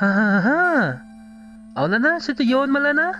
ฮ่าฮ่าฮ่าเอาแล้วนะฉันจะโยนมาแล้วนะ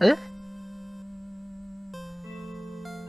เอ๊ะ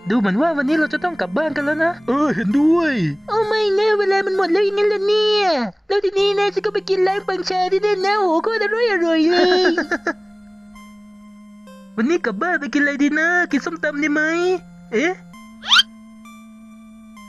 ดูเหมือนว่าวันนี้เราจะต้องกลับบ้านกันแล้วนะ เออเห็นด้วย โอ้ไม่นะเวลามันหมดแล้วอย่างนั้นล่ะเนี่ย แล้วทีนี้นะฉันก็ไปกินร้านปังชาที่นั่นนะโอ้โหโคตรอร่อยอร่อยเลย วันนี้กลับบ้านไปกินอะไรดีนะ กินส้มตำดีไหม เอ๊ะ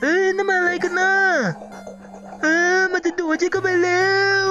เอ๊ะนั่นมาอะไรกันนะเออ มันจะดูดฉันเข้าไปแล้ว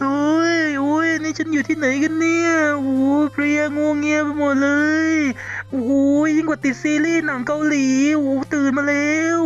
โอ้ยโอ้ยนี่ฉันอยู่ที่ไหนกันเนี่ยโอ้เพลียงวงเงียไปหมดเลยโอ้ยยิ่งกว่าติดซีรีส์หนังเกาหลีโอ้ตื่นมาแล้ว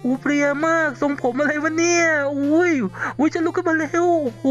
โอ้เพลียมากทรงผมอะไรวะเนี่ยโอ้ยโอ้ยฉันลุกขึ้นมาแล้วโอ้โห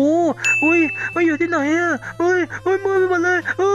โอ้ยมาอยู่ที่ไหนอะโอ้ยโอ้ยมือไปหมดเลยโอ้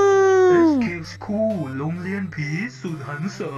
SK School โรงเรียนผีสุดหันษา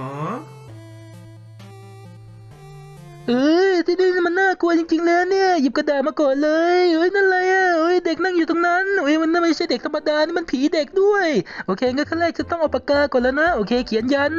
เออ ที่นี่มันน่ากลัวจริงๆเลยเนี่ยหยิบกระดาษมาก่อนเลยเอ้ยนั่นอะไรอะเอ้ยเด็กนั่งอยู่ตรงนั้นเอ้ยมันไม่ใช่เด็กธรรมดานี่มันผีเด็กด้วยโอเคงั้นขั้นแรกจะต้องเอาปากกาก่อนแล้วนะโอเค เขียนยัน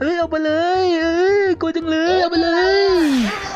เอ้ยเอาไปเลยเอ้ยกลัวจังเลยเอาไปเลย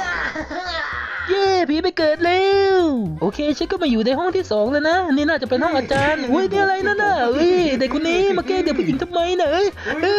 ผีไปเกิดแล้วโอเคฉันก็มาอยู่ในห้องที่สองแล้วนะนี่น่าจะเป็นห้องอาจารย์อุ้ยนี่อะไรนั่นน่ะเอ้ยเด็กคนนี้มาแกล้งเด็กผู้หญิงทำไมน่ะเอ้ยเอ้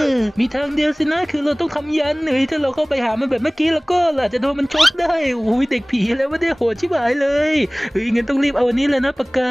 ยมีทางเดียวสินะคือเราต้องทำยันเอ้ยถ้าเราเข้าไปหามันแบบเมื่อกี้แล้วก็เราอาจจะโดนมันชกได้โอ้ยเด็กผีแล้วไม่ได้โหดชิบหายเลยเฮ้ยงั้นต้องรีบเอาอันนี้เลยนะปากกา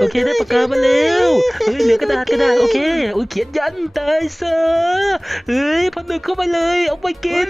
โอเคได้ปากกามาแล้วเฮ้ยเหลือกระดาษกระดาษโอเคโอ้ยเขียนยันตายซะเฮ้ยพนึกเข้าไปเลย เอาไปกิน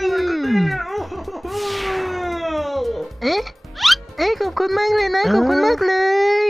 เอ๊ะ เอ๊ะขอบคุณมากเลยนะ ขอบคุณมากเลย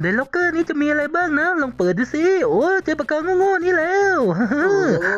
ในล็อกเกอร์นี้จะมีอะไรบ้างนะ ลองเปิดดูสิ โอ้เจอปากกาโง่ๆนี่แล้ว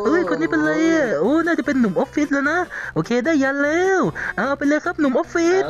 เอ้ยคนนี้เป็นอะไรอะ โอ้น่าจะเป็นหนุ่มออฟฟิศแล้วนะ โอเคได้ยันแล้ว เอาไปเลยครับหนุ่มออฟฟิศ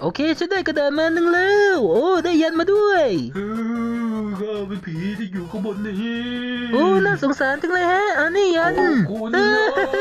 โอเคฉันได้กระดาษมาหนึ่งแล้ว โอ้ได้ยันมาด้วยเออ ข้าเป็นผีที่อยู่ข้างบนนี้โอ้น่าสงสารจังเลยฮะอันนี้ยันโอ้คุณนะเอ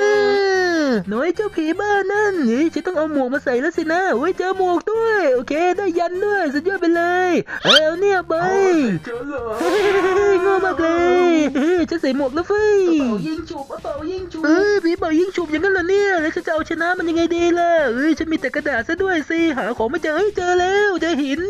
อหน่อยเจ้าผีบ้านนั่นเฮ้ยฉันต้องเอาหมวกมาใส่แล้วสินะโอ้ยเจอหมวกด้วย โอเค ได้ยันด้วย สุดยอดไปเลย เอาเนี่ยไปเจอเหรอเฮ้ยโง่มากเลยเฮ้ยจะใส่หมวกแล้วเฟ้ยเป่ายิงฉุบเป่ายิงฉุบเอ้ยผีเป่ายิงฉุบอย่างนั้นเหรอเนี่ยแล้วฉันจะเอาชนะมันยังไงดีล่ะเอ้ยฉันมีแต่กระดาษซะด้วยสิหาของไม่เจอเฮ้ยเจอแล้วเจอหิน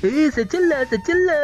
เฮ้ยเสร็จฉันเลยเสร็จฉันเลย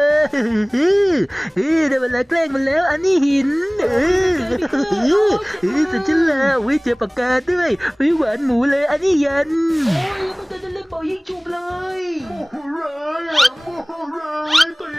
เฮ้ยได้เวลาแกล้งมันแล้ว อันนี้หิน เอ้ยเฮ้ยเสร็จฉันแล้วเฮ้ยเจอปากกาด้วยเฮ้ยหวานหมูเลย อันนี้ยัน โอ้ยมันจะเล่นเป่ายิงฉุบเลยโมโหร้ายอะโมโหร้ายตี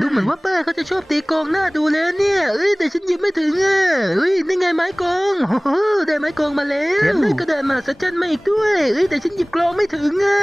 ดูเหมือนว่าป้าเขาจะชอบตีกองหน้าดูแล้วเนี่ยเอ้ยแต่ฉันหยิบไม่ถึงอะเอ้ยนี่ไงไม้กองโอ้โหได้ไม้กองมาแล้วแถมได้กระดาษมหัศจรรย์มาอีกด้วยเอ้ยแต่ฉันหยิบกลองไม่ถึงอะ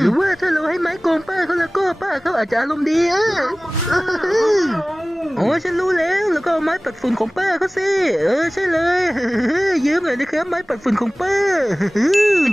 หรือว่าถ้าเราให้ไม้กองป้าเขาแล้วก็ เขาอาจจะอารมณ์ดีอะโอ้ฉันรู้แล้ว แล้วก็เอาไม้ปัดฝุ่นของป้าเขาสิ เออใช่เลยยืมหน่อยนะครับไม้ปัดฝุ่นของป้า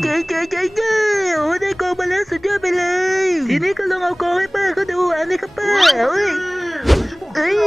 เจ๊เจ๊เจ๊เจ๊โอ้ได้กองมาแล้วสุดยอดไปเลย ทีนี้ก็ลองเอากองให้ป้าเขาดู อันนี้ครับป้าเอ้ยเอ้ย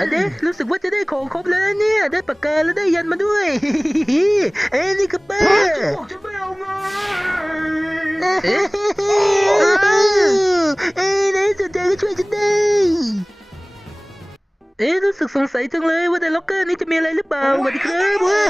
อันนี้รู้สึกว่าจะได้ของครบแล้วเนี่ย ได้ปากกาแล้วได้ยันมาด้วย เอ้ยนี่คือป้าบอกจะไม่เอาไง เอ๊ะเอ้ยนที่สุดเธอก็ช่วยฉันได้เอ๊ะรู้สึกสงสัยจังเลยว่าในล็อกเกอร์นี้จะมีอะไรหรือเปล่าสวัสดีครับว้า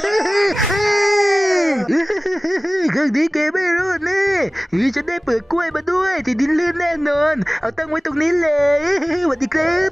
เครื่องนี้เกมไม่รอดแน่เฮ้ยฉันได้เปิดกล้วยมาด้วยที่ดินลื่นแน่นอน เอาตั้งไว้ตรงนี้เลยสวัสดีครับ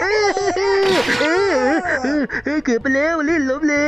เอ้ยเอ้ยเอ้ยเกือบไปแล้วลื่นล้มเลย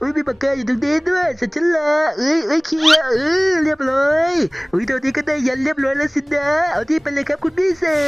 อุ้ยมีปากกาอยู่ตรงนี้ด้วยเสร็จฉันละเอ้ยเอ้ยเคลียร์เออเรียบร้อยอุ้ยตอนนี้ก็ได้ยันเรียบร้อยแล้วสินะเอาที่ไปเลยครับคุณพี่สา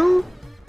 ว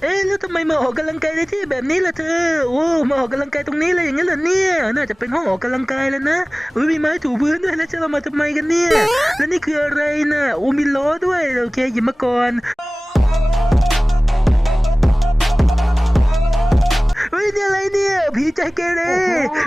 เอ๊ะแล้วทำไมมาออกกำลังกายในที่แบบนี้ล่ะเธอโอ้มาออกกำลังกายตรงนี้เลยอย่างนั้นเหรอเนี่ยน่าจะเป็นห้องออกกำลังกายแล้วนะอุ้ยมีไม้ถูพื้นด้วยแล้วจะเรามาทำไมกันเนี่ยแล้วนี่คืออะไรน่ะโอ้มีล้อด้วยโอเคหยิบมาก่อน นี่อะไรเนี่ยผีใจเกเร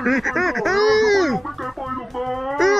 เฮ้ยเฮ้ยเฮ้ยไม่เคยปล่อยหรอกนะ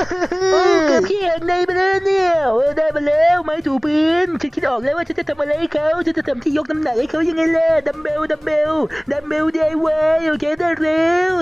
โอ้เกือบขี้เองในไปแล้ว เนี่ยโอ้ยได้มาแล้วไม้ถูพื้นฉันคิดออกแล้วว่าฉันจะทำอะไรให้เขาฉันจะทำที่ยกน้ำหนักให้เขายังไงล่ะดัมเบลดัมเบลดัมเบล DIY โอเคได้แล้ว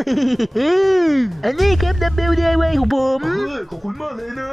อันนี้ครับดัมเบล DIY ของผมเฮ้ยขอบคุณมากเลยนะ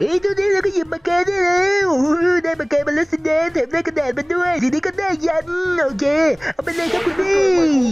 เอ้ยตัวนี้เราก็หยิบปากกาได้แล้วโอ้โหได้ปากกามาแล้วสิเดนแถมได้กระดาษมาด้วยทีนี้ก็ได้ยันโอเคเอาไปเลยครับคุณพี่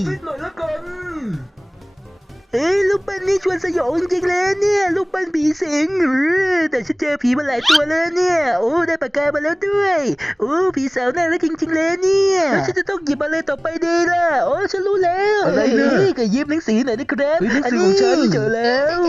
ฟิตหน่อยละกัน เอ้ยลูกปั้นนี่ชวนสยองจริงๆเลยเนี่ย ลูกปั้นผีสิงเออแต่ฉันเจอผีมาหลายตัวแล้วเนี่ย โอ้ได้ปากกามาแล้วด้วยโอ้ผีสาวน่ารักจริงๆเลยเนี่ยแล้วฉันจะต้องหยิบอะไรต่อไปดีล่ะโอ้ฉันรู้แล้วอะไรนะฮ้ยก็หยิบหนังสือหน่อยนะครับเฮ้ยหนังสือของฉันเจอแล้ว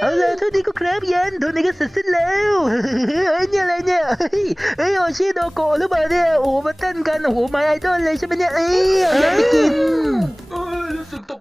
เอาเลยเท่านี้ก็ครับยันเท่านี้ก็เสร็จสิ้นแล้วเฮ้ยเนี่ยอะไรเนี่ยเฮ้ยเฮ้ยโอชิโดโกะหรือเปล่าเนี่ยโอ้โหมาเต้นกันโอ้โหมาไอดอลเลยใช่ไหมเนี่ยเอ้ยเอาอยากไปกินเอ้ยรู้สึกตก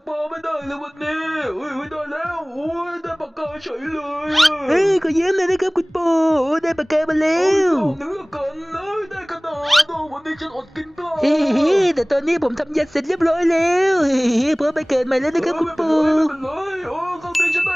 ปลาไม่ได้เลยวันนี้เอ้ยไม่ได้แล้วโอ้ยได้ปากกาเฉยเลยเฮ้ยก็เยิ้มเลยนะครับคุณปู่โอ้ได้ปากกามาแล้เอาวเนื้อกันเลยได้กระดาษโอ้วันนี้ฉันอดกินเปล่าเฮ้ยแต่ตอนนี้ผมทำยันเสร็จเรียบร้อยแล้วเฮ้ยเพื่อไปเกิดใหม่แล้วนะครับคุณปู่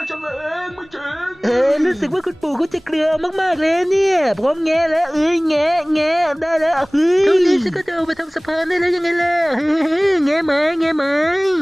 ฉันได้ฉันเองไม่เจ๋งเออรู้สึกว่าคุณปู่เขาจะเกลือมากๆเลยเนี่ยพร้อมแงะแล้วเอ้ยแงะแงะได้แล้วเฮ้ยเท่านี้ฉันก็จะเอาไปทำสะพานได้แล้วยังไงล่ะเฮ้ยแงะไหมแงะไหม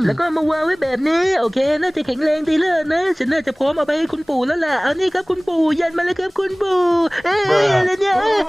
แล้วก็มาวางไว้แบบนี้โอเค น่าจะแข็งแรงดีเลยนะฉันน่าจะพร้อมเอาไปให้คุณปู่แล้วล่ะเอานี่ครับคุณปู่ยันมาแล้วครับคุณปู่เอ้ยอะไรเนี่ยเอ้ย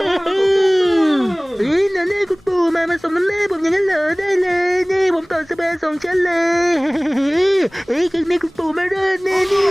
เอ้ยนั่นนี่คุณปู่มามาส่งน้ำหน้าผมอย่างนั้นเหรอได้เลยนี่ผมต่อสบายสองชั้นเลยเอ้ยครั้งนี้คุณปู่มาเดินแน่นี่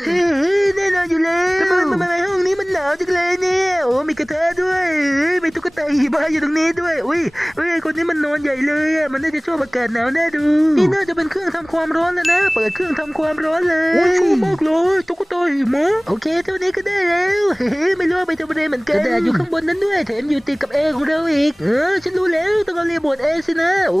เฮ้ยแน่นอนอยู่แล้วทำไมทำไมห้องนี้มันหนาวจังเลยเนี่ย โอ้มีกระทะด้วยเฮ้ยมีตุ๊กตาหิมะอยู่ตรงนี้ด้ว ยอุ้ยเฮ้ยคนนี้มันนอนใหญ่เลยอะมันน่าจะชอบอากาศหนาวแน่ดู นี่น่าจะเป็นเครื่องทำความร้อนแล้วนะ เปิดเครื่องทำความร้อนเลยโอ้ยชอบมากเลยตุ๊กตาหิมะโอเคเท่านี้ก็ได้แล้วเฮ้ยไม่รู้ว่าไปทำอะไรเหมือนกันกระดาษอยู่ข้างบนนั้นด้วยแถมอยู่ติดกับแอร์ของเราอีกเออฉันรู้แล้วต้องเอารีโมทแอร์สินะโอ้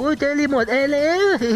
เจอรีโมทแอร์แล้วเฮ้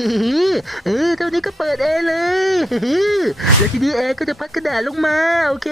ยเออเท่านี้ก็เปิดแอร์เลยเฮ้ยแล้วทีนี้แอร์ก็จะพัดกระดาษลงมาโอเค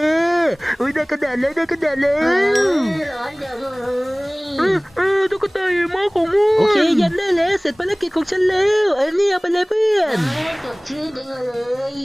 อุ้ยได้กระดาษแล้วได้กระดาษแล้วร้อนจังเลยเออเออตุ๊กตาหิมะของมึงโอเคยันได้แล้วเสร็จภารกิจของฉันแล้วอันนี้เอาไปเลยเพื่อนสดชื่นจังเลย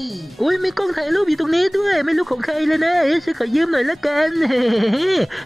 อุ้ยมีกล้องถ่ายรูปอยู่ตรงนี้ด้วย ไม่รู้ของใครเลยนะเอ้ยฉันขอยืมหน่อยละกัน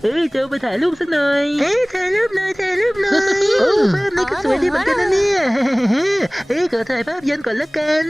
เฮ้ยเจอไปถ่ายรูปสักหน่อยเอ้ยถ่ายรูปหน่อยถ่ายรูปหน่อยโอ้ภาพนี้ก็สวยดีเหมือนกันนะเนี่ยเอ้ยขอถ่ายภาพยันก่อนละกัน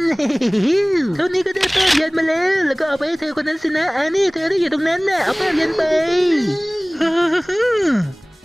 เท่านี้ก็ได้ภาพยันมาแล้ว แล้วก็เอาไปให้เธอคนนั้นสินะอันนี้เธอที่อยู่ตรงนั้นน่ะเอาภาพยันไป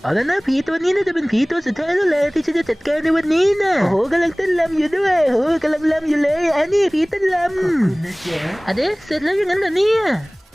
เอาแล้วนะผีตัวนี้น่าจะเป็นผีตัวสุดท้ายแล้วแหละที่ฉันจะจัดการในวันนี้นะโอ้โหกำลังเต้นรำอยู่ด้วยโอ้โหกำลังรำอยู่เลยอันนี้ผีเต้นรำนะจ๊ะอะเดะเสร็จแล้วอย่างนั้นเหรอเนี่ย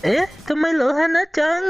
เอ๊ะทำไมเหรอฮานะจัง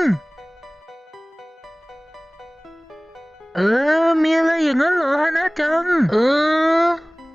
เออมีอะไรอย่างนั้นเหรอฮานะจัง เออ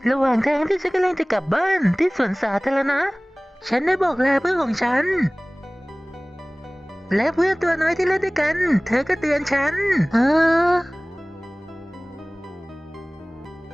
ระหว่างทางที่ฉันกำลังจะกลับบ้านที่สวนสาธารณะฉันได้บอกลาเพื่อนของฉัน และเพื่อนตัวน้อยที่เล่นด้วยกัน เธอก็เตือนฉัน เออ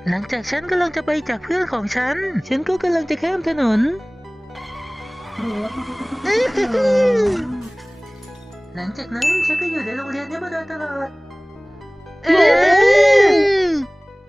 หลังจากฉันกำลังจะไปจากเพื่อนของฉัน ฉันก็กำลังจะข้ามถนน หลังจากนั้นฉันก็อยู่ในโรงเรียนนี้มาโดยตลอด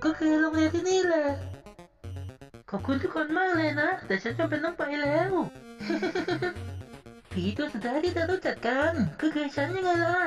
ก็คือโรงเรียนที่นี่แหละ ขอบคุณทุกคนมากเลยนะ แต่ฉันจำเป็นต้องไปแล้ว ผีตัวสุดท้ายที่เธอต้องจัดการ ก็คือฉันยังไงล่ะ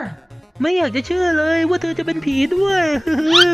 ไม่อยากจะเชื่อเลยว่าเธอจะเป็นผีด้วย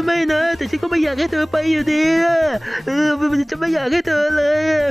ไม่นะ แต่ฉันก็ไม่อยากให้เธอไปอยู่ดีอะเออมันจะไม่อยากให้เธอเลยอะ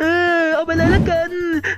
เออเอาไปเลยละกัน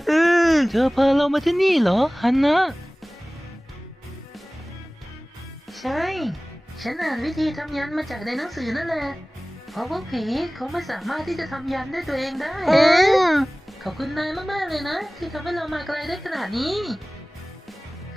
เออเธอพาเรามาที่นี่เหรอฮันนะใช่ ฉันอ่านวิธีทำยันมาจากในหนังสือนั่นแหละเพราะว่าผีเขาไม่สามารถที่จะทำยันด้วยตัวเองได้ ขอบคุณนายมาก ๆ เลยนะ ที่ทำให้เรามาไกลได้ขนาดนี้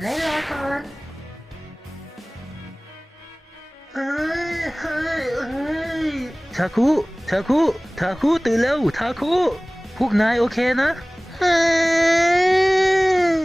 และลาก่อนเอ้ยเฮ้ยเอ้ยทาคุทาคุทาคุตื่นแล้วทาคุพวกนายโอเคนะเฮ้ย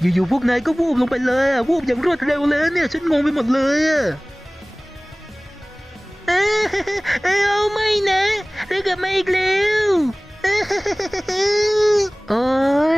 อยู่ๆพวกนายก็วูบลงไปเลยอะวูบอย่างรวดเร็วเลยเนี่ย ฉันงงไปหมดเลยอะเอ้ยเอ้ยเอาไม่นะเรียกกลับมาอีกแล้ว โอ้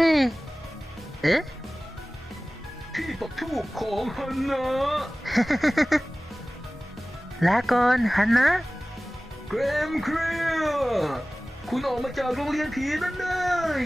ย เอ๊ะ ที่ปักทูบของฮันนะลาก่อนฮันนะเกรมเครียร์คุณออกมาจากโรงเรียนผีนั่นเลย